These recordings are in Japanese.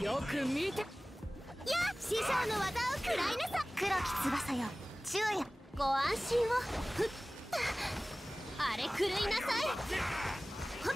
よく見てや師匠の技を食らいなさ黒き翼よ昼夜ご安心を。ふっ。あれ狂いなさい。ほっ。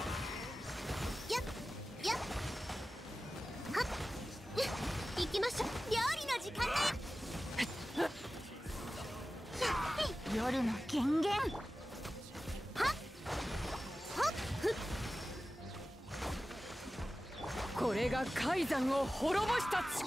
やっやっはっ行きましょう料理の時間だよ夜の権限れが海山を滅ぼしたち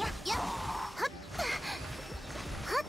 ややはっはっ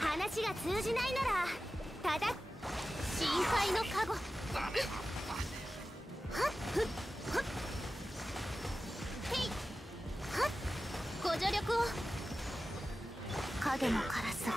話が通じないならただ深海の加護はっふっはっへいはっご助力を影のカラスが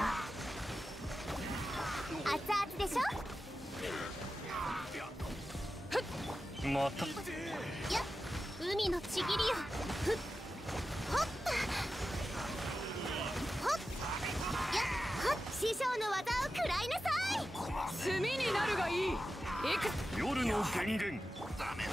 熱々でしょまたや海のちぎりよふっほっほっやはっ師匠の技を食らいなさい炭になるがいいいく夜の権限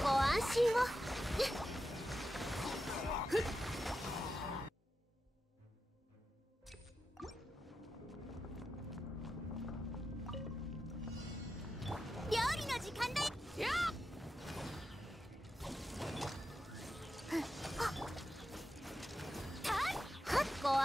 ご安心をふっ料理の時間だよ。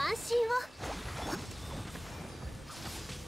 安心を。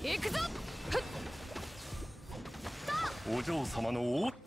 行くぞ。お嬢様のお熱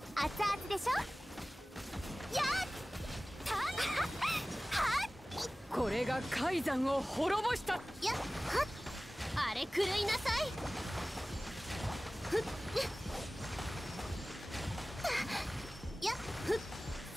々でしょ。やったはっ。これが海山を滅ぼした。やっはっ。あれ狂いなさい。ふっ。やっふっ。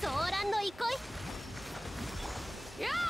ソーランの憩い。やふっ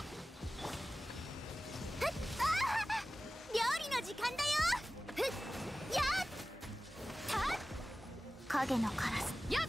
影のカラス。やっ。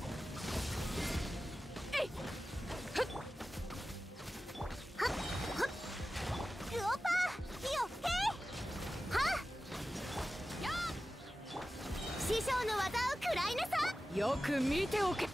よく見ておけ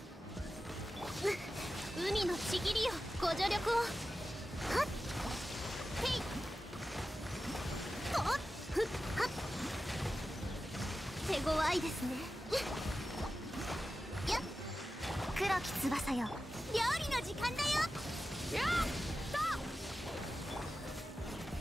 海のちぎりよご助力を。はっ。へい。おっ。ふっ。はっ。手強いですねき翼よ。料理の時間だよ。や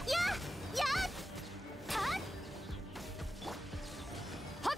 ややったはっ。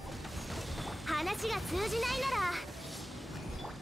話が通じないなら。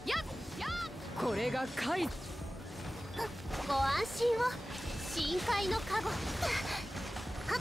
ややこれが海ご安心を。深海の加護はっ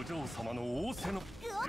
お嬢様の仰せの。ルオパー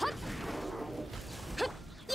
はっや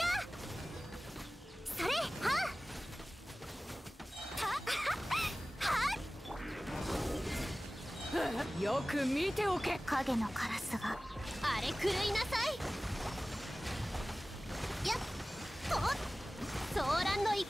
それはたはよく見ておけ。影のカラスが。あれ狂いなさい。やっとソーランの憩い。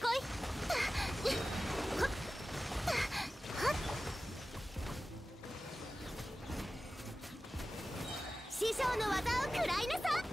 将の技を食らいなさ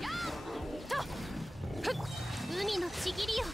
やっと。海のちぎりよ。